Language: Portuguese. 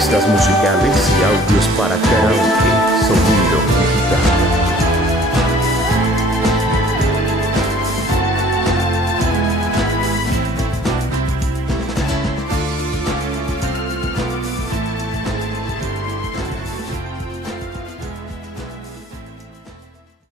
pistas musicales e audios para karaoke,